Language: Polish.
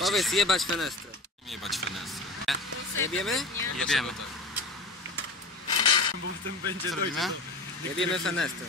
Powiedz jebać fenestrę. Nie bać fenestrę. Jebiemy? Jebiemy. No. Jebiemy fenestrę.